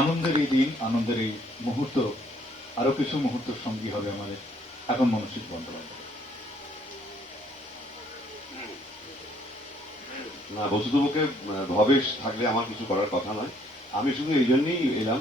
আনন্দের এই দিন আনন্দের এই মুহূর্ত, আরও কিছু মুহূর্ত সঙ্গী হবে আমাদের এখন মনসিক বন্দ্যোপাধ্যায়। না, বসুদেবকে ভবেশ থাকলে আমার কিছু করার কথা নয়। আমি শুধু এই জন্যই এলাম।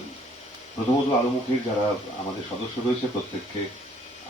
প্রথমত আলোমুখীর যারা আমাদের সদস্য রয়েছে প্রত্যেককে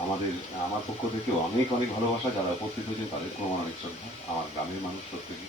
আমাদের, আমার পক্ষ থেকে অনেক অনেক ভালোবাসা। যারা উপস্থিত হয়েছেন তাদের কোনো অনেক শ্রদ্ধা। আমার গ্রামের মানুষ প্রত্যেকে।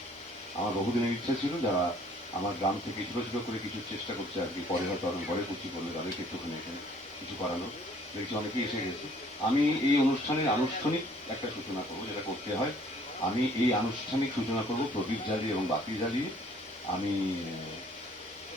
আমার বহুদিনের ইচ্ছা ছিল যারা আমার গ্রাম থেকে ছোটো ছোটো করে কিছু চেষ্টা করছে আর কি। পরে হয়তো আমি ঘরে কুচি করলে তাদেরকে একটুখানি এখানে কিছু করানো দেখছি অনেকেই এসে গেছে। আমি এই অনুষ্ঠানের আনুষ্ঠানিক একটা সূচনা করব, যেটা করতে হয়। আমি এই আনুষ্ঠানিক সূচনা করব প্রদীপ জ্বালিয়ে এবং বাতি জ্বালিয়ে আমি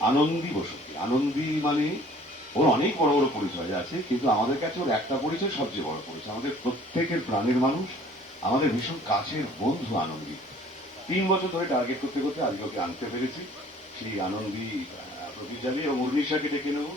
আনন্দী বসতি। আনন্দী মানে ওর অনেক বড় বড় পরিচয় আছে, কিন্তু আমাদের কাছে ওর একটা পরিচয় সবচেয়ে বড় পরিচয়। আমাদের প্রত্যেকের প্রাণের মানুষ, আমাদের ভীষণ কাছের বন্ধু আনন্দী। তিন বছর ধরে টার্গেট করতে করতে আজকে ওকে আনতে পেরেছি। সেই আনন্দী প্রদীপ জ্বালিয়ে এবং উর্মিশাকে ডেকে নেব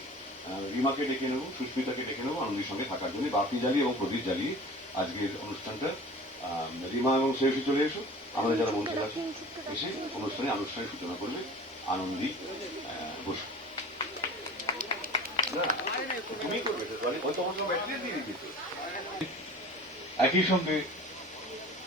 রিমাকে ডেকে নেব সুস্মিতাকে ডেকে নেব আনন্দীর সঙ্গে থাকার জন্য বাতি জ্বালিয়ে এবং প্রদীপ জ্বালিয়ে আজকের অনুষ্ঠানটা রিমা এবং শেষে চলে এসো। আমাদের যারা মঞ্চে আছে এসে অনুষ্ঠানে আনুষ্ঠানিক সূচনা করবে আনন্দী আহ, বসু। একই সঙ্গে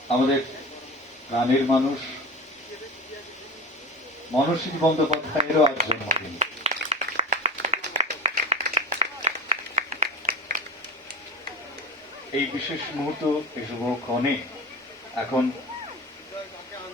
আমাদের প্রাণের মানুষ, মনসিক বন্দ্যোপাধ্যায়েরও আজ জন্মদিন এই বিশেষ মুহূর্ত এই শুভক্ষণে এখন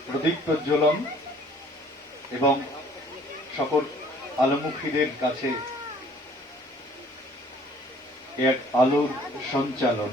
প্রদীপ প্রজ্বলন এবং সকল আলোমুখীদের কাছে এক আলোর সঞ্চালন।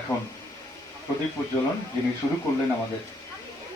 এখন প্রদীপ উজ্জ্বলন, যিনি শুরু করলেন আমাদের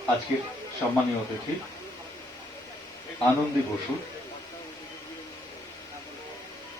আজকের সম্মানীয় অতিথি, আনন্দী বসু।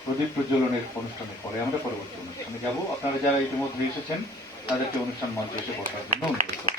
প্রদীপ প্রজ্বলনের অনুষ্ঠানের পরে আমরা পরবর্তী অনুষ্ঠানে যাব। আপনারা যারা ইতিমধ্যে এসেছেন, তাদেরকে অনুষ্ঠান মঞ্চে এসে বসার জন্য অনুরোধ